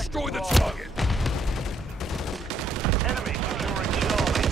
Destroy the target. Enemy securing Charlie.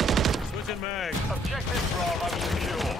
Switching mag. Objective Bravo secure.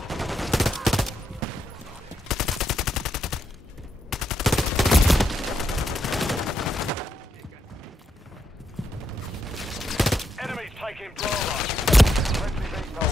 Enemies taking Bravo.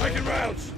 Taking rounds.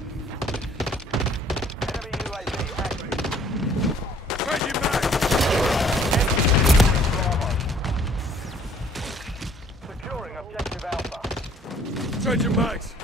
Alpha. Changing mags.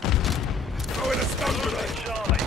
Throwing a stun grenade. Charlie.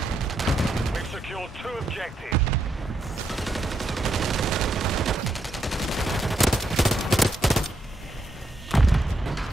We've secured two objectives.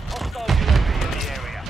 Hostile UAV in the area.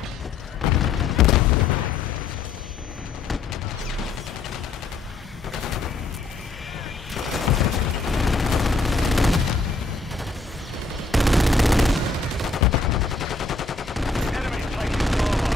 Enemies taking Bravo.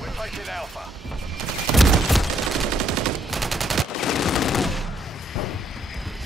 We're taking Alpha.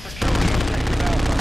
Securing objective Alpha.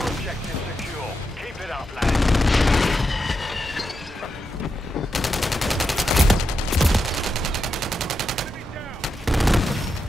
All objectives secure. Keep it up, lads.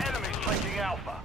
Enemies taking Alpha.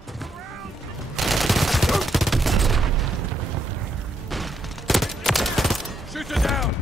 Shooter down.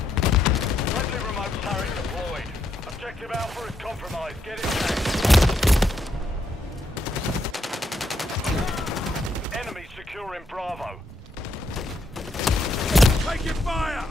Friendly remote turret deployed. Objective Alpha is compromised. Get it back. Enemy securing Bravo. Taking fire.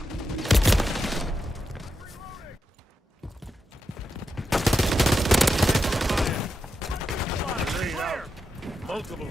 Multiple.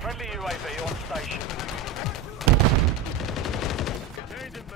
Friendly UAV on station.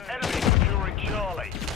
Enemy securing Charlie.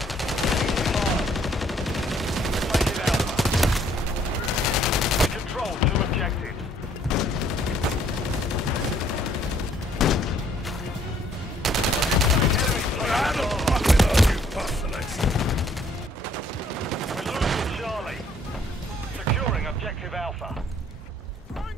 Alpha.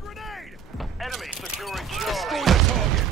grenade. Enemy securing Charlie. the target.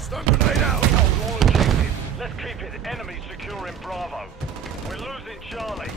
Stun grenade out. Hold all objectives. Let's keep it. Enemy securing Bravo. We're losing Charlie.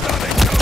Stun incoming.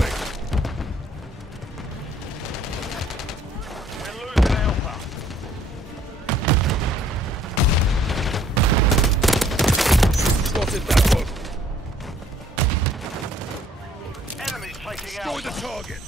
Target.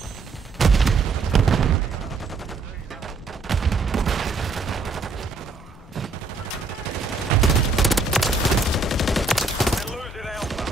We're losing Alpha.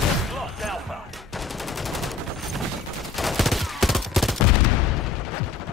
We've lost Alpha.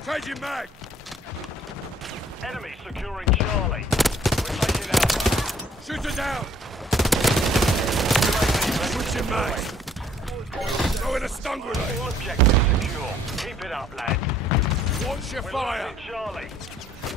Changing mag. Enemy securing Charlie. We're taking Alpha. Shooter down. Switching to mags. Throwing a stun grenade. All objectives secure. Keep it up, lads. Watch your We're fire. Charlie.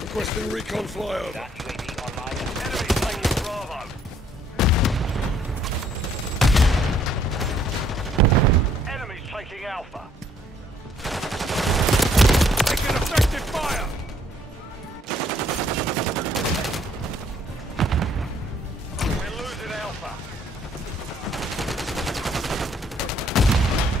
Requesting recon flyover. Enemy